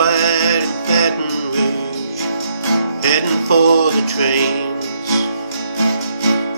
flight in Baton Rouge, heading for the trains,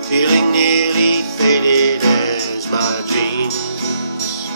feeling nearly faded as my jeans.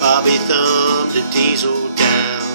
Bobby thumbed a diesel down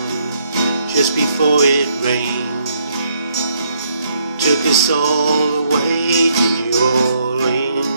just before it rained, took us all away to New Orleans.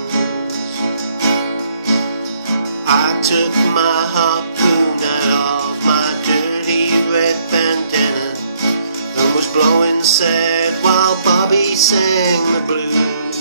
I took my was blowing sad while Bobby sang the blues.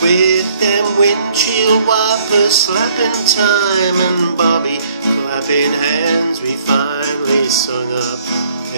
With them windshield wipers slapping time and Bobby clapping hands, we finally sung up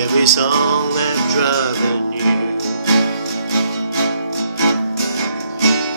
every song that driver knew.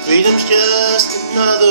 Freedom's just another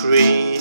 free.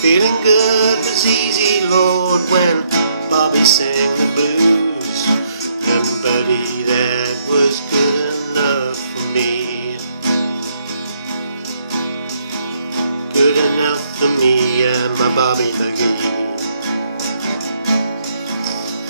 Feeling good was easy, Lord, when Bobby sang the blues. Buddy, that was good enough for me. Good enough for me and my Bobby McGee.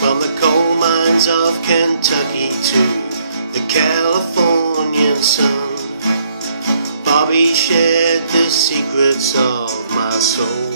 From the coal mines of Kentucky to the Californian secrets of my soul.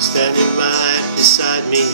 Standing right beside me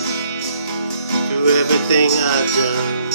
through everything I've done.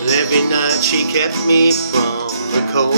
And every night she kept me from the cold.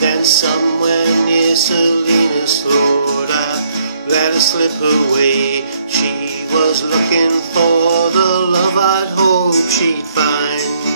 Then somewhere near Salinas, Lord, I let her slip away. She was looking for the love I'd hoped she'd find.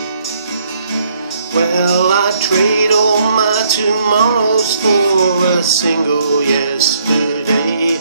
Well, I'd trade all my tomorrows for a single yesterday.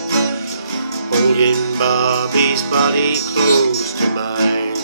Holding Bobby's body close to mine.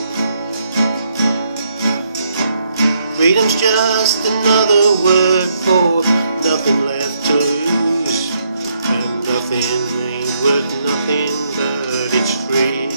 Freedom's just another word for nothing left to lose. And nothing ain't worth nothing but it's free.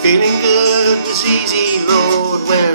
Feeling good easy, road when